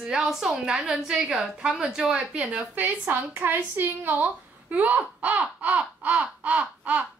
只要送男人这个，他们就会变得非常开心哦。哇啊啊啊啊啊！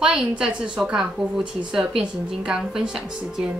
欢迎再次收看《护肤骑士变形金刚》分享时间。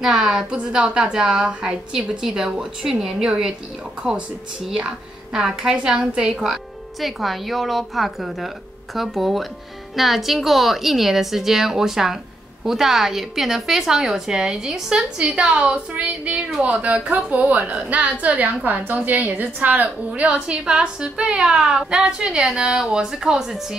那不知道大家还记不记得我去年六月底有 cos 奇亚，那开箱这一款这款 Euro Park 的科博文。那经过一年的时间，我想胡大也变得非常有钱，已经升级到 Three Zero 的科博文了。那这两款中间也是差了五六七八十倍啊。那去年呢，我是 cos 奇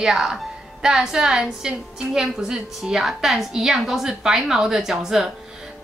亚。但虽然现今天不是奇亚，但一样都是白毛的角色。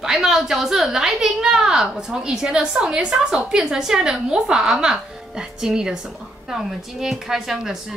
白毛的角色来临了！我从以前的少年杀手变成现在的魔法阿妈，哎，经历了什么？那我们今天开箱的是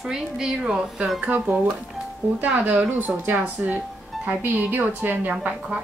Three Zero 的科博文，湖大的入手价是台币六千两百块。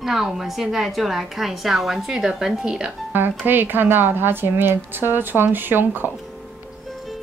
那我们现在就来看一下玩具的本体了。啊，可以看到它前面车窗胸口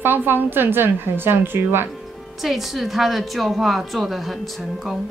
方方正正，很像 G One。这次它的旧化做得很成功，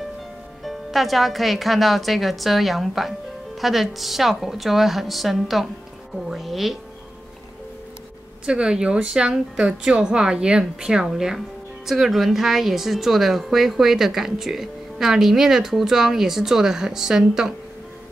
大家可以看到这个遮阳板，它的效果就会很生动。喂，这个油箱的旧化也很漂亮，这个轮胎也是做的灰灰的感觉，那里面的涂装也是做的很生动。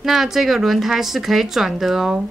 那这个轮胎是可以转的哦。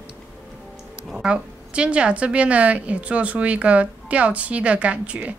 好，肩胛这边呢也做出一个掉漆的感觉。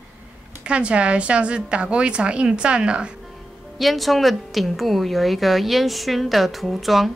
看起来像是打过一场硬战呐！烟囱的顶部有一个烟熏的涂装，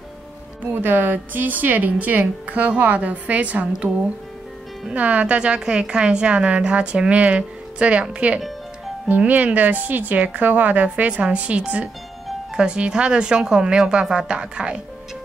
部的机械零件刻画的非常多。那大家可以看一下呢，它前面这两片里面的细节刻画的非常细致。可惜它的胸口没有办法打开，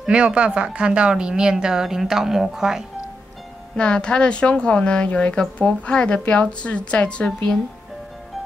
没有办法看到里面的领导模块。那它的胸口呢，有一个博派的标志在这边。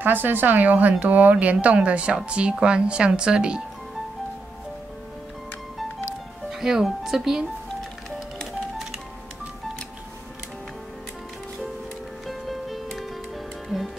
它身上有很多联动的小机关，像这里，还有这边。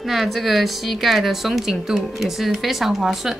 那这个膝盖的松紧度也是非常滑顺，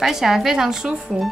掰起来非常舒服。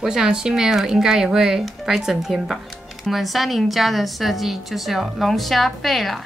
我想新梅尔应该也会掰整天吧。我们三菱家的设计就是有龙虾背啦，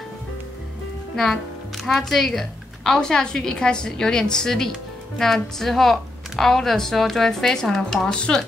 那它这个。凹下去一开始有点吃力，那之后凹的时候就会非常的滑顺。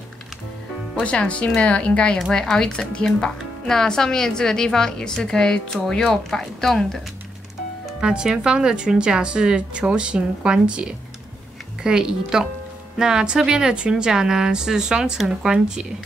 我想新梅尔应该也会凹一整天吧。那上面这个地方也是可以左右摆动的。那前方的裙甲是球形关节，可以移动。那侧边的裙甲呢是双层关节，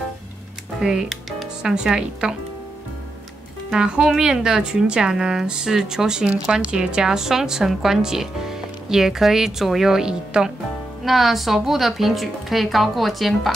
可以上下移动。那后面的裙甲呢是球形关节加双层关节，也可以左右移动。那手部的平举可以高过肩膀。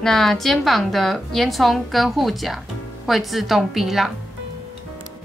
那肩膀的烟囱跟护甲会自动避让。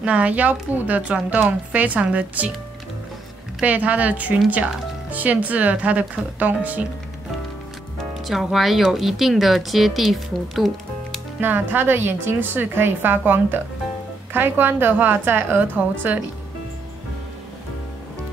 那腰部的转动非常的紧，被它的裙甲限制了它的可动性。脚踝有一定的接地幅度。那它的眼睛是可以发光的，开关的话在额头这里。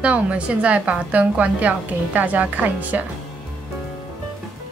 那我们现在把灯关掉，给大家看一下，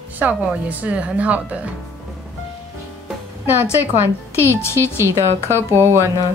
效果也是很好的。那这款第七集的科博文呢，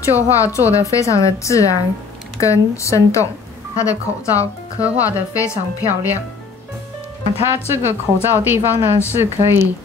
旧画做的非常的自然跟生动，它的口罩刻画的非常漂亮。它这个口罩地方呢是可以。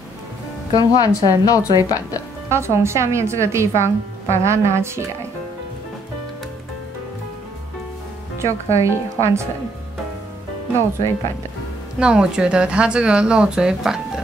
更换成漏嘴版的，要从下面这个地方把它拿起来，就可以换成漏嘴版的。那我觉得它这个漏嘴版的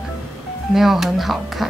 没有很好看。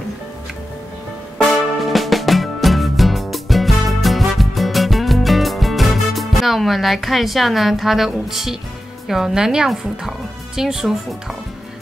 那我们来看一下呢，它的武器有能量斧头、金属斧头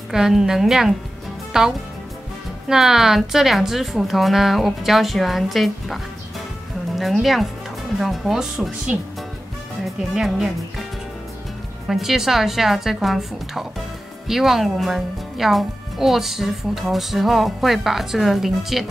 跟能量刀。那这两只斧头呢，我比较喜欢这把能量斧头，那种火属性，有点亮亮的感觉。我们介绍一下这款斧头。以往我们要握持斧头时候，会把这个零件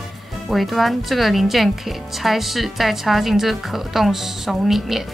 尾端这个零件可以拆式，再插进这个可动手里面。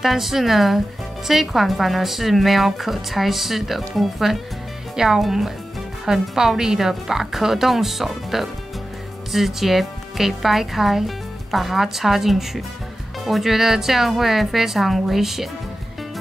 但是呢，这一款反而是没有可拆式的部分，要我们很暴力的把可动手的指节给掰开，把它插进去。我觉得这样会非常危险。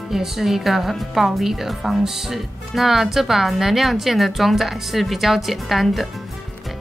也是一个很暴力的方式。那这把能量剑的装载是比较简单的。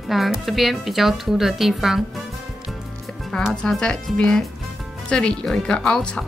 那这边比较凸的地方，把它插在这边，这里有一个凹槽，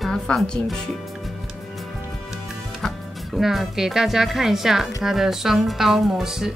把它放进去。那给大家看一下它的双刀模式。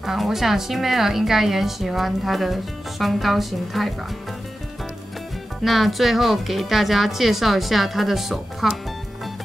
啊，我想新梅尔应该也喜欢它的双刀形态吧。那最后给大家介绍一下它的手炮，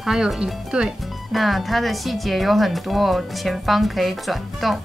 它有一对，那它的细节有很多哦，前方可以转动，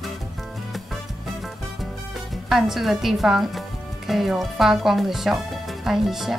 按这个地方可以有发光的效果，按一下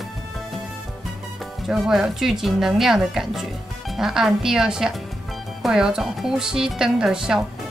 就会有聚集能量的感觉，那按第二下会有种呼吸灯的效果，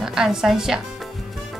那按三下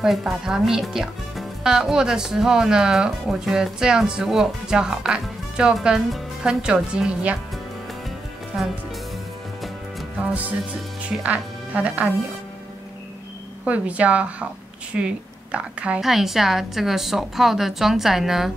会把它灭掉。那握的时候呢，我觉得这样子握比较好按，就跟喷酒精一样，这样子，然后食指去按它的按钮，会比较好去打开。看一下这个手炮的装载呢，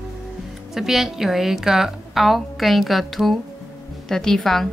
这边有一个凹跟一个凸的地方，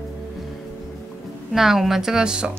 那我们这个手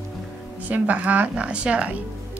先把它拿下来，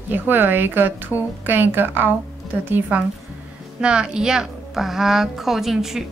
也会有一个凸跟一个凹的地方。那一样把它扣进去。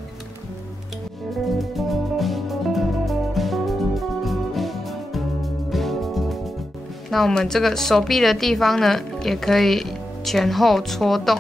那我们这个手臂的地方呢，也可以前后搓动。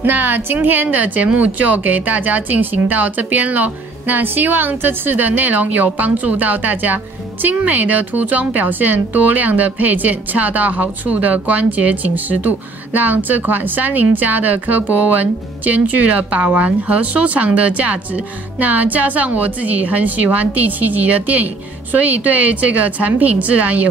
那今天的节目就给大家进行到这边喽。那希望这次的内容有帮助到大家。精美的涂装表现，多量的配件，恰到好处的关节紧实度，让这款三菱家的科博文兼具了把玩和收藏的价值。那加上我自己很喜欢第七集的电影，所以对这个产品自然也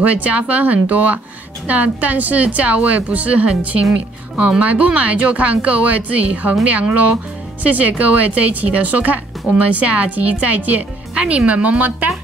会加分很多啊。那但是价位不是很亲民哦，买不买就看各位自己衡量喽。谢谢各位这一期的收看，我们下集再见，爱你们么么哒。